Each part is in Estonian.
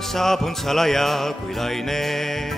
saabun salaja kui laine,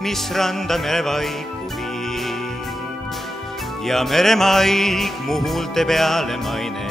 mis randa merevaiku viib. ja meremaik mu huulte peale maine,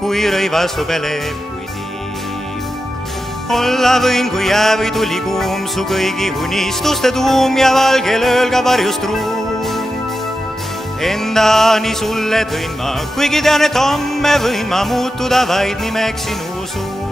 kui rõivas lubeleb kui tiib. olla võin kui jää või tulikuum, su kõigi unistuste tuum ja valgel ööl ka varjust ruum endani sulle tõin ma, kuigi tean, et homme võin ma muutuda vaid nimeks sinu suul.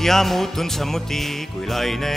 Ja muutun samuti kui laine,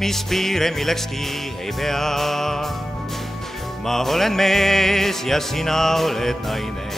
mis piire millekski ei pea. ma olen mees ja sina oled naine,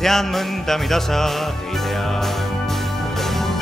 tean mõnda, mida sa ei tea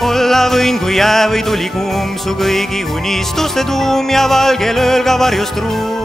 olla võin kui jää või tulikuum, su kõigi unistuste tuum ja valgel ööl ka varjust ruum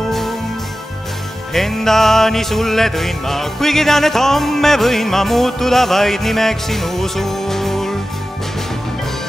Endani sulle tõin ma, kuigi tean, et homme võin ma muutuda vaid nimeks sinu suul.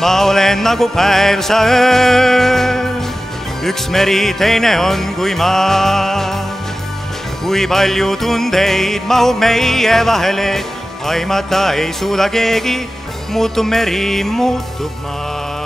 Ma olen nagu päev, sa öö, üks meri, teine on kui maa. kui palju tundeid mahub meie vahele, aimata ei suuda keegi, muutub meri, muutub maa.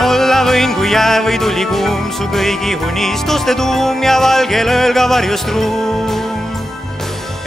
olla võin kui jää või tulikuum, su kõigi unistuste tuum ja valgel ööl ka varjust ruum.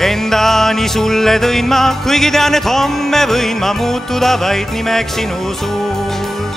Endani sulle tõin ma, kuigi tean, et homme võin ma muutuda vaid nimeks sinu suul.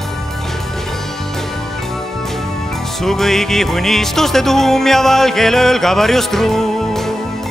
su kõigi unistuste tuum ja valgel ööl ka varjust ruum.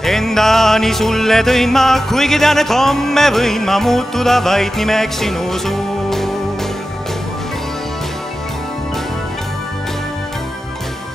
Endani sulle tõin ma, kuigi tean, et homme võin ma muutuda vaid nimeks sinu suul.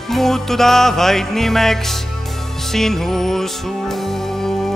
muutuda vaid nimeks sinusun.